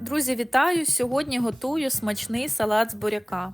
Друзі, вітаю! Сьогодні готую смачний салат з буряка.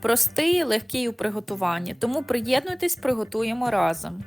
Простий, легкий у приготуванні, тому приєднуйтесь, приготуємо разом.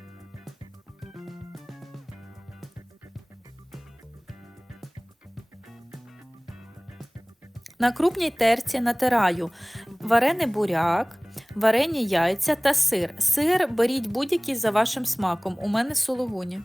На крупній терці натираю варений буряк, варені яйця та сир. Сир беріть будь-який за вашим смаком, у мене сулугуні.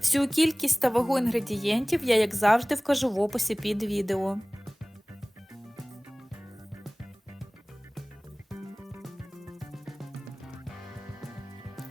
Всю кількість та вагу інгредієнтів я, як завжди, вкажу в описі під відео.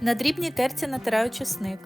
На дрібній терці натираю чесник.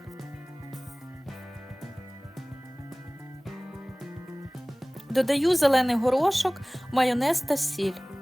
Додаю зелений горошок, майонез та сіль.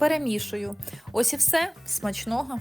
Перемішую. Ось і все. Смачного.